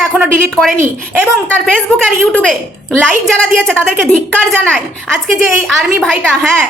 অপরাজিতা এখনও ডিলিট করেনি। এবং তার ফেসবুক আর ইউটিউবে লাইক যারা দিয়েছে, তাদেরকে ধিক্কার জানায় আজকে যে এই আর্মি ভাইটা হ্যাঁ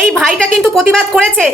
এই ভাইটা কিন্তু প্রতিবাদ করেছে।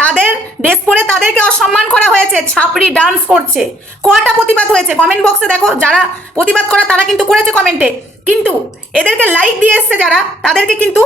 তাদের ড্রেস পরে তাদেরকে অসম্মান করা হয়েছে, ছাপড়ি ডান্স করছে। কটা প্রতিবাদ হয়েছে? কমেন্ট বক্সে দেখো, যারা প্রতিবাদ করা তারা কিন্তু করেছে কমেন্টে কিন্তু এদেরকে লাইক দিয়ে এসছে যারা, তাদেরকে কিন্তু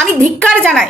আমি ধিক্কার জানাই।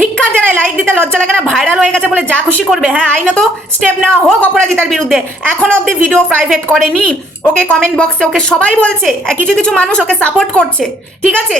ধিক্কার জানাই লাইক দিতে লজ্জা লাগে না ভাইরাল হয়ে গেছে বলে যা খুশি করবে। হ্যাঁ আইনত স্টেপ নেওয়া হোক অপরাজিতার বিরুদ্ধে। এখনও অব্দি ভিডিও প্রাইভেট করেনি। ওকে কমেন্ট বক্সে ওকে সবাই বলছে কিছু কিছু মানুষ ওকে সাপোর্ট করছে। ঠিক আছে?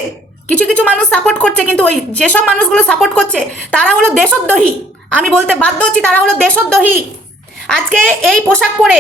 কিছু কিছু মানুষ সাপোর্ট করছে, কিন্তু ওই যেসব মানুষগুলো সাপোর্ট করছে, তারা হলো দেশদ্রোহী। আমি বলতে বাধ্য হচ্ছি, তারা হলো দেশদ্রোহী। আজকে এই পোশাক পরে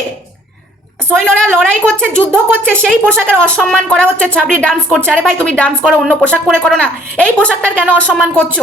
সৈন্যরা লড়াই করছে, যুদ্ধ করছে, সেই পোশাকের অসম্মান করা হচ্ছে, ছাবড়ি ডান্স করছে। আরে ভাই, তুমি ডান্স করো, অন্য পোশাক পরে করো না। এই পোশাকটার কেন অসম্মান করছ?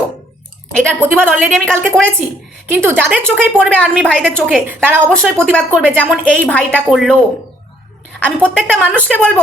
এটার প্রতিবাদ অলরেডি আমি কালকে করেছি। কিন্তু যাদের চোখেই পড়বে আর্মি ভাইদের চোখে, তারা অবশ্যই প্রতিবাদ করবে যেমন এই ভাইটা করল। আমি প্রত্যেকটা মানুষকে বলব,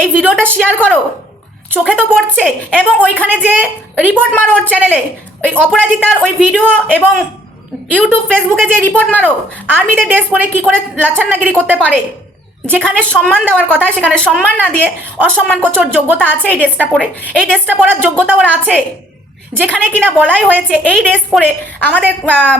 এই ভিডিওটা শেয়ার করো। চোখে তো পড়ছে এবং ওইখানে যে রিপোর্ট মারো ওর চ্যানেলে ওই অপরাজিতার ওই ভিডিও এবং ইউটিউব ফেসবুকে যে রিপোর্ট মারো আর্মিদের ড্রেস পরে কী করে লাচ্ছান্নাগিরি করতে পারে? যেখানে সম্মান দেওয়ার কথা, সেখানে সম্মান না দিয়ে অসম্মান করছে ওর যোগ্যতা আছে এই ড্রেসটা পরে। এই ড্রেসটা পরার যোগ্যতা ওর আছে। যেখানে কিনা বলাই হয়েছে এই ড্রেস পরে আমাদের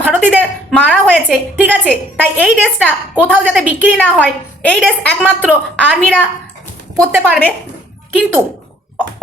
ভারতীদের মারা হয়েছে, ঠিক আছে? তাই এই ড্রেসটা কোথাও যাতে বিক্রি না হয়, এই ড্রেস একমাত্র আর্মিরা পরতে পারবে। কিন্তু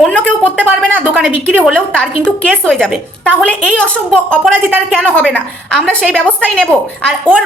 অন্য কেউ পরতে পারবে না, দোকানে বিক্রি হলেও তার কিন্তু কেস হয়ে যাবে। তাহলে এই অসভ্য অপরাজিতার কেন হবে না? আমরা সেই ব্যবস্থাই নেব, আর ওর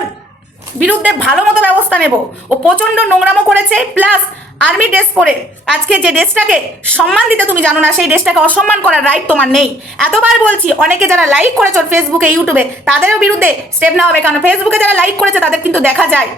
বিরুদ্ধে ভালো মতো ব্যবস্থা নেব। ও প্রচণ্ড নোংরামো করেছে প্লাস আর্মি ড্রেস পরে। আজকে যে ড্রেসটাকে সম্মান দিতে তুমি জানো না, সেই ড্রেসটাকে অসম্মান করার রাইট তোমার নেই। এতবার বলছি, অনেকে যারা লাইক করেছ ফেসবুকে ইউটিউবে তাদেরও বিরুদ্ধে স্টেপ নেওয়া হবে। কারণ ফেসবুকে যারা লাইক করেছে, তাদের কিন্তু দেখা যায়।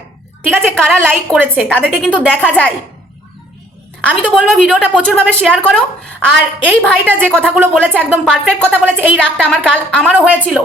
ঠিক আছে? কারা লাইক করেছে, তাদেরকে কিন্তু দেখা যায়। আমি তো বলব, ভিডিওটা প্রচুরভাবে শেয়ার করো। আর এই ভাইটা যে কথাগুলো বলেছে, একদম পারফেক্ট কথা বলেছে, এই রাগটা আমার কাল, আমারও হয়েছিল।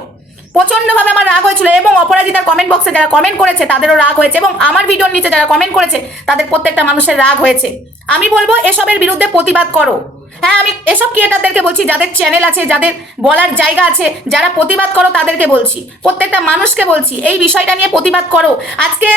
প্রচণ্ডভাবে আমার রাগ হয়েছিল এবং অপরাজিতার কমেন্ট বক্সে যারা কমেন্ট করেছে, তাদেরও রাগ হয়েছে এবং আমার ভিডিওর নিচে যারা কমেন্ট করেছে, তাদের প্রত্যেকটা মানুষের রাগ হয়েছে। আমি বলব, এসবের বিরুদ্ধে প্রতিবাদ করো। হ্যাঁ আমি এসব ক্রিয়েটারদেরকে বলছি, যাদের চ্যানেল আছে, যাদের বলার জায়গা আছে, যারা প্রতিবাদ করো তাদেরকে বলছি। প্রত্যেকটা মানুষকে বলছি, এই বিষয়টা নিয়ে প্রতিবাদ করো। আজকে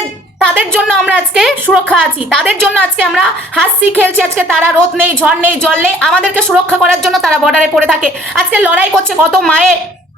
তাদের জন্য আমরা আজকে সুরক্ষা আছি। তাদের জন্য আজকে আমরা হাসি খেলছি। আজকে তারা রোদ নেই, ঝড় নেই, জল নেই। আমাদেরকে সুরক্ষা করার জন্য তারা বর্ডারে পড়ে থাকে। আজকে লড়াই করছে কত মায়ের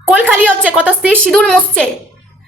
কোল খালি হচ্ছে, কত স্ত্রী সিঁদুর মুছছে।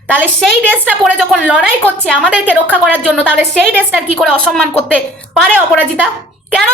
তাহলে সেই ড্রেসটা পরে যখন লড়াই করছে আমাদেরকে রক্ষা করার জন্য, তাহলে সেই ড্রেসটার কি করে অসম্মান করতে পারে অপরাজিতা? কেন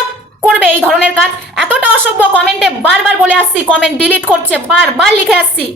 করবে এই ধরনের কাজ? এতটা অসভ্য কমেন্টে বারবার বলে আসছি, কমেন্ট ডিলিট করছে, বারবার লিখে আসছি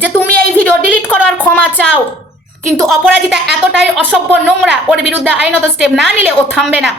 যে তুমি এই ভিডিও ডিলিট করো আর ক্ষমা চাও। কিন্তু অপরাজিতা এতটাই অসভ্য নোংরা, ওর বিরুদ্ধে আইনত স্টেপ না নিলে ও থামবে না।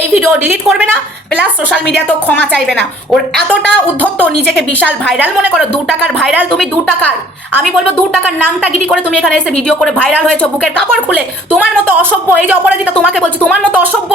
এই ভিডিও ডিলিট করবে না প্লাস সোশ্যাল মিডিয়াতেও ক্ষমা চাইবে না। ওর এতটা উদ্ধত্ত নিজেকে বিশাল ভাইরাল মনে করো, দু টাকার ভাইরাল, তুমি দু টাকার। আমি বলব দু টাকার নাংটাগিরি করে তুমি এখানে এসে ভিডিও করে ভাইরাল হয়েছো, বুকের কাপড় খুলে। তোমার মতো অসভ্য, এই যে অপরাধীটা তোমাকে বলছি, তোমার মতো অসভ্য।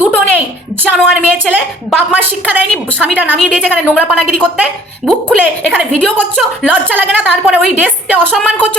দুটো নেই, জানোয়ার মেয়ে ছেলে, বাপ মার শিক্ষা দেয়নি, স্বামীটা নামিয়ে দিয়েছে এখানে নোংরা পানাগিরি করতে। বুক খুলে এখানে ভিডিও করছ, লজ্জা লাগে না, তারপরে ওই ড্রেসকে অসম্মান করছ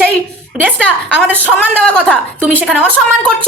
সেই ড্রেসটা আমাদের সম্মান দেওয়ার কথা, তুমি সেখানে অসম্মান করছ।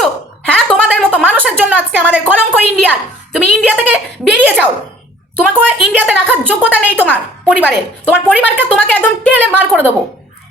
হ্যাঁ তোমাদের মতো মানুষের জন্য আজকে আমাদের কলঙ্ক ইন্ডিয়ার। তুমি ইন্ডিয়া থেকে বেরিয়ে যাও। তোমাকে ইন্ডিয়াতে রাখার যোগ্যতা নেই তোমার পরিবারের। তোমার পরিবারকে তোমাকে একদম টেলে বার করে দেবো।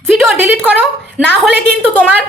ভিডিও ডিলিট করো, না হলে কিন্তু তোমার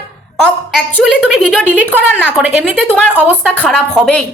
অ্যাকচুয়ালি তুমি ভিডিও ডিলিট করো আর না করো, এমনিতে তোমার অবস্থা খারাপ হবেই।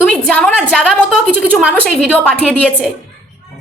তুমি জানো না জায়গা মতো কিছু কিছু মানুষ এই ভিডিও পাঠিয়ে দিয়েছে।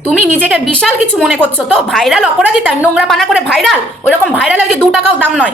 তুমি নিজেকে বিশাল কিছু মনে করছ তো? ভাইরাল অপরাজিতা নোংরা পানা করে ভাইরাল ওইরকম ভাইরাল ওই যে দু টাকাও দাম নয়।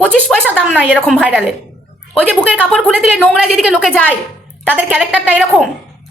পঁচিশ পয়সা দাম নয় এরকম ভাইরালের ওই যে বুকের কাপড় খুলে দিলে নোংরা যেদিকে লোকে যায়, তাদের ক্যারেক্টারটা এরকম।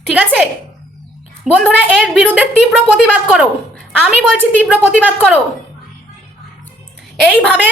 ঠিক আছে? বন্ধুরা, এর বিরুদ্ধে তীব্র প্রতিবাদ করো। আমি বলছি তীব্র প্রতিবাদ করো। এইভাবে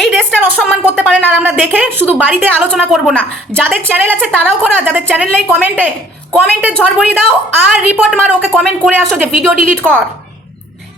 এই ড্রেসটার অসম্মান করতে পারেন আর আমরা দেখে শুধু বাড়িতে আলোচনা করব না। যাদের চ্যানেল আছে তারাও করা যাদের চ্যানেল নেই কমেন্টে কমেন্টে ঝড় ভরিয়ে দাও, আর রিপোর্ট মারো, ওকে কমেন্ট করে আসো যে ভিডিও ডিলিট কর।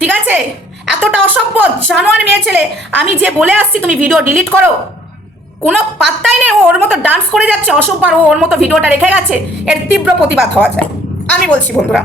ঠিক আছে? এতটা অসভ্য জানোয়ার মেয়ে ছেলে, আমি যে বলে আসছি তুমি ভিডিও ডিলিট করো। কোনো পাত্তাই নেই, ও ওর মতো ডান্স করে যাচ্ছে, অসভ্য, আর ও ওর মতো ভিডিওটা রেখে গেছে। এর তীব্র প্রতিবাদ হওয়া চাই আমি বলছি, বন্ধুরা,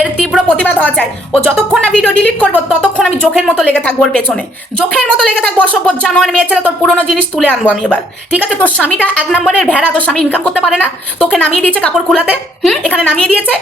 এর তীব্র প্রতিবাদ হওয়া চাই। ও যতক্ষণ না ভিডিও ডিলিট করব, ততক্ষণ আমি চোখের মতো লেগে থাকব ওর পেছনে। চোখের মতো লেগে থাকব, অসভ্য জানোয়ার মেয়ে ছেলে, তোর পুরোনো জিনিস তুলে আনব আমি এবার। ঠিক আছে? তোর স্বামীটা এক নম্বরের ভেড়া, তোর স্বামী ইনকাম করতে পারে না। তোকে নামিয়ে দিয়েছে কাপড় খোলাতে। হুম? এখানে নামিয়ে দিয়েছে।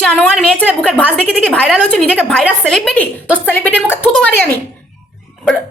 জানোয়ার মেয়ে ছেলে, বুকের ভাঁজ দেখে দেখে ভাইরাল হচ্ছে নিজেকে ভাইরাল সেলিব্রিটি তোর সেলিব্রিটির মুখে থুতু মারি আমি।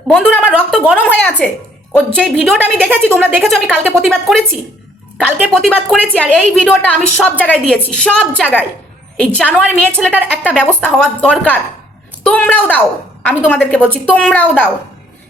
বন্ধুরা, আমার রক্ত গরম হয়ে আছে। ও যে ভিডিওটা আমি দেখেছি, তোমরা দেখেছ, আমি কালকে প্রতিবাদ করেছি? কালকে প্রতিবাদ করেছি আর এই ভিডিওটা আমি সব জায়গায় দিয়েছি, সব জায়গায়। এই জানোয়ার মেয়ে ছেলেটার একটা ব্যবস্থা হওয়ার দরকার। তোমরাও দাও, আমি তোমাদেরকে বলছি, তোমরাও দাও।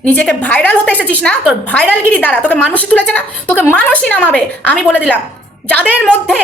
নিজেকে ভাইরাল হতে এসেছিস না? তোর ভাইরালগিরি দ্বারা তোকে মানুষই তুলেছে না? তোকে মানুষই নামাবে। আমি বলে দিলাম, যাদের মধ্যে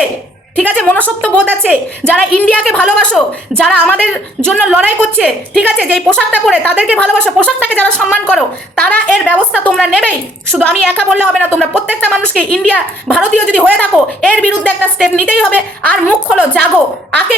ঠিক আছে মনসত্ব বোধ আছে? যারা ইন্ডিয়াকে ভালোবাসো, যারা আমাদের জন্য লড়াই করছে, ঠিক আছে যে পোশাকটা পরে তাদেরকে ভালোবাসো, পোশাকটাকে যারা সম্মান করো, তারা এর ব্যবস্থা তোমরা নেবেই। শুধু আমি একা বললে হবে না, তোমরা প্রত্যেকটা মানুষকে ইন্ডিয়া ভারতীয় যদি হয়ে থাকো, এর বিরুদ্ধে একটা স্টেপ নিতেই হবে। আর মুখ খোলো, জাগো। আকে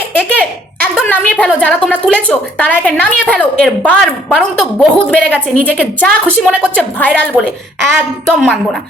নামিয়ে ফেলো, যারা তোমরা তুলেছো, তারা একে নামিয়ে ফেলো। এর বার বারণ তো বহুত বেড়ে গেছে। নিজেকে যা খুশি মনে করছে ভাইরাল বলে। একদম মানবো না।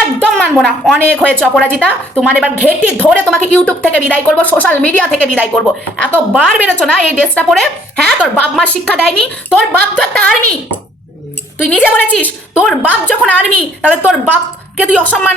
একদম মানবো না। অনেক হয়েছে অপরাজিতা। তোমার এবার ঘেটি ধরে তোমাকে ইউটিউব থেকে বিদায় করব সোশ্যাল মিডিয়া থেকে বিদায় করব। এত বার বেরোছো না এই ড্রেসটা পরে? হ্যাঁ তোর বাপ মা শিক্ষা দেয়নি? তোর বাপ তো একটা আর্মি তুই নিজে বলেছিস, তোর বাপ যখন আর্মি তাহলে তোর বাপকে তুই অসম্মান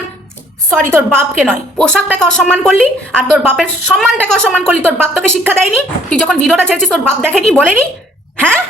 সরি তোর বাপকে নয়। পোশাকটাকে অসম্মান করলি আর তোর বাপের সম্মানটাকে অসম্মান করলি, তোর বাপ তোকে শিক্ষা দেয়নি। তুই যখন ভিডিওটা ছেড়েছিস, তোর বাপ দেখেনি, বলেনি? হ্যাঁ?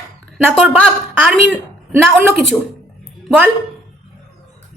না তোর বাপ, আর্মি, না অন্য কিছু। বল।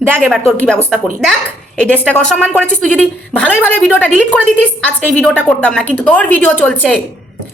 দেখ এবার তোর কি ব্যবস্থা করি। দেখ, এই ড্রেসটাকে অসম্মান করেছিস, তুই যদি ভালোই ভালো ভিডিওটা ডিলিট করে দিতিস, আজকে এই ভিডিওটা করতাম না, কিন্তু তোর ভিডিও চলছে।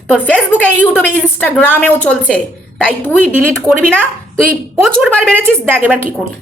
তোর ফেসবুকে ইউটিউবে ইনস্টাগ্রামেও চলছে। তাই তুই ডিলিট করবি না। তুই প্রচুর বার বেড়েছিস, দেখ এবার কি করি।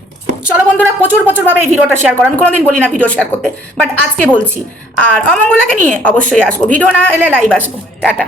চলো বন্ধুরা, প্রচুর প্রচুরভাবে এই ভিডিওটা শেয়ার করেন আমি কোনোদিন বলি না ভিডিও শেয়ার করতে বাট আজকে বলছি। আর অমঙ্গলাকে নিয়ে অবশ্যই আসব। ভিডিও না এলে লাইভ আসব। টাটা।